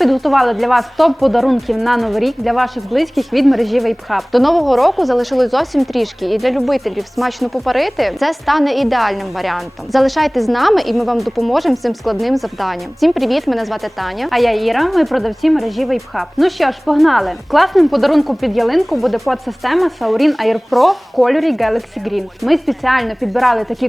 підготували для вас топ подарунків на новий рік для ваших близьких від мережі Вейпхаб. До нового року залишилось зовсім трішки, і для любителів смачно попарити це стане ідеальним варіантом. Залишайтесь з нами, і ми вам допоможемо з цим складним завданням. Всім привіт! Мене звати Таня. А я Іра, ми продавці мережі Вейпхаб. Ну що ж, погнали! Класним подарунком під ялинку буде подсистема Saurin Air Pro в кольорі Galaxy Green. Ми спеціально підбирали такі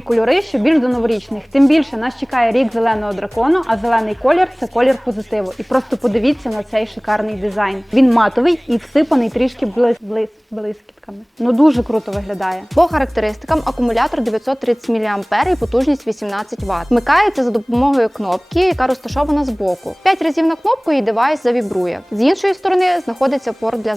кольори, що більш до новорічних. Тим більше нас чекає рік зеленого дракону, а зелений колір це колір позитиву. І просто подивіться на цей шикарний дизайн. Він матовий і всипаний трішки блис, блис, блискітками. Ну дуже круто виглядає. По характеристикам акумулятор 930 мА і потужність 18 Вт. Вмикається за допомогою кнопки, яка розташована збоку. П'ять разів на кнопку і девайс завібрує. З іншої сторони знаходиться порт для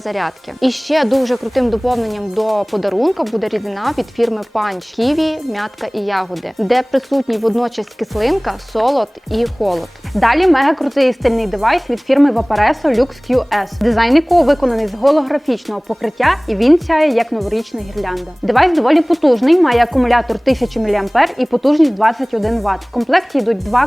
зарядки. І ще дуже крутим доповненням до подарунка буде рідина від фірми Punch ківі, м'ятка і ягоди, де присутні водночас кислинка, солод і холод. Далі мега крутий стильний девайс від фірми Vaporesso Lux QS, дизайн якого виконаний з голографічного покриття, і він сяє як новорічна гірлянда. Девайс доволі потужний, має акумулятор 1000 мА і потужність 21 Вт. В комплекті йдуть два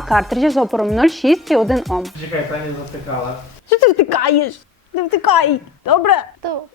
картриджі з опором 0,6 і 1 Ом. Чекай, Таня затикала. Що ти втикаєш? Не втикай! Добре? Добре.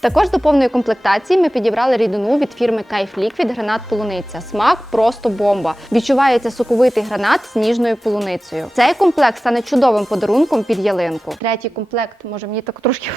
Також до повної комплектації ми підібрали рідину від фірми Кайф Ліквід гранат полуниця. Смак просто бомба. Відчувається соковитий гранат з ніжною полуницею. Цей комплект стане чудовим подарунком під ялинку. Третій комплект, може мені так трошки.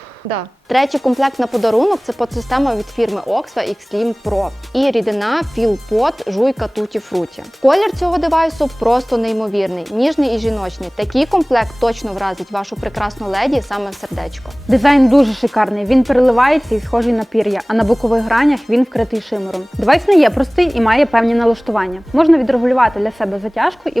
Да. Третій комплект на подарунок це подсистема від фірми Oxva X-Slim Pro і рідина Feel Pot жуйка Tutti Frutti. Колір цього девайсу просто неймовірний, ніжний і жіночний. Такий комплект точно вразить вашу прекрасну леді саме в сердечко. Дизайн дуже шикарний. Він переливається і схожий на пір'я, а на бокових гранях він вкритий шимером. Девайс не є простий і має певні налаштування. Можна відрегулювати для себе затяжку і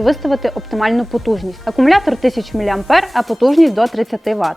виставити оптимальну потужність. Акумулятор 1000 мА, а потужність до 30 Вт.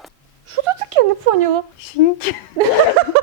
Що тут таке? Не поняла.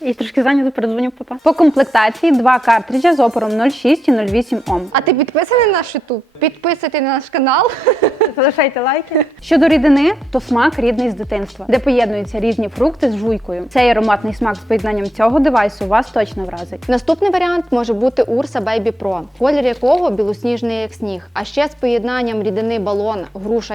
І трошки зайнято передзвоню папа. По комплектації два картриджа з опором 0,6 і 0,8 Ом. А ти підписаний на наш YouTube? Підписуйте на наш канал. Залишайте лайки. Щодо рідини, то смак рідний з дитинства, де поєднуються різні фрукти з жуйкою. Цей ароматний смак з поєднанням цього девайсу вас точно вразить. Наступний варіант може бути Ursa Baby Pro, колір якого білосніжний як сніг. А ще з поєднанням рідини балон груша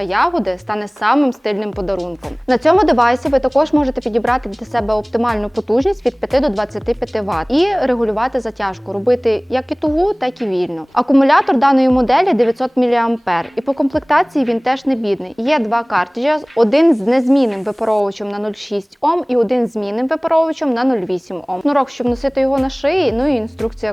ягоди стане самим стильним подарунком. На цьому девайсі ви також можете підібрати для себе оптимальну потужність від 5 до 25 Вт і регулювати затяжку, робити як і тугу, так і вільно. Акумулятор даної моделі 900 мА, і по комплектації він теж не бідний. Є два картриджа, один з незмінним випаровувачем на 0,6 Ом і один з змінним випаровувачем на 0,8 Ом. Шнурок, щоб носити його на шиї, ну і інструкція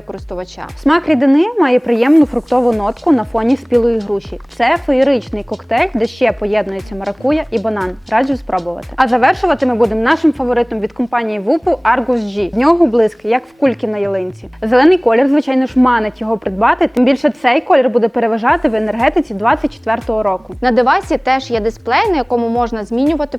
користувача. Смак рідини має приємну фруктову нотку на фоні спілої груші. Це феєричний коктейль, де ще поєднується маракуя і банан. Раджу спробувати. А завершувати ми будемо нашим фаворитом від компанії Вупу G. В нього блиск, як в кульки на ялинці. Зелений колір, звичайно ж, манить його придбати. Тим більше цей колір буде переважати в енергетиці 24-го року. На девайсі теж є дисплей, на якому можна змінювати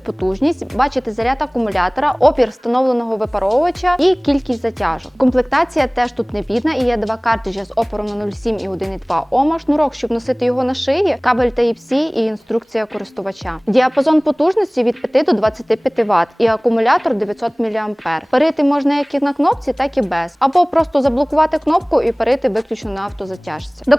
потужність, бачити заряд акумулятора, опір встановленого випаровувача і кількість затяжок. Комплектація теж тут не бідна і є два картриджі з опором на 0,7 і 1,2 Ома, шнурок, щоб носити його на шиї, кабель Type-C і інструкція користувача. Діапазон потужності від 5 до 25 Вт і акумулятор 900 мА. Можна як і на кнопці, так і без. Або просто заблокувати кнопку і парити виключно на автозатяжці. До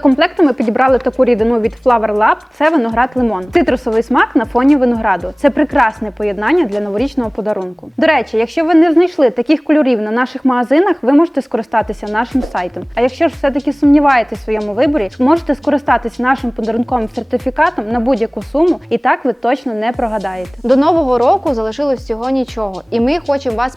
комплекту ми підібрали таку рідину від Flower Lab. Це виноград лимон. Цитрусовий смак на фоні винограду. Це прекрасне поєднання для новорічного подарунку. До речі, якщо ви не знайшли таких кольорів на наших магазинах, ви можете скористатися нашим сайтом. А якщо ж все-таки сумніваєтесь в своєму виборі, можете скористатися нашим подарунковим сертифікатом на будь-яку суму, і так ви точно не прогадаєте. До нового року залишилось всього нічого, і ми хочемо вас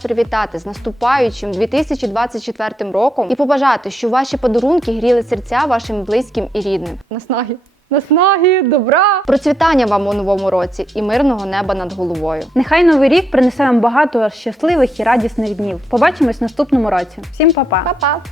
привітати з наступаючим 2024 роком і побажати, щоб ваші подарунки гріли серця вашим близьким і рідним. Наснаги, наснаги, добра, процвітання вам у новому році і мирного неба над головою. Нехай новий рік принесе вам багато щасливих і радісних днів. Побачимось в наступному році. Всім па-па! Па-па!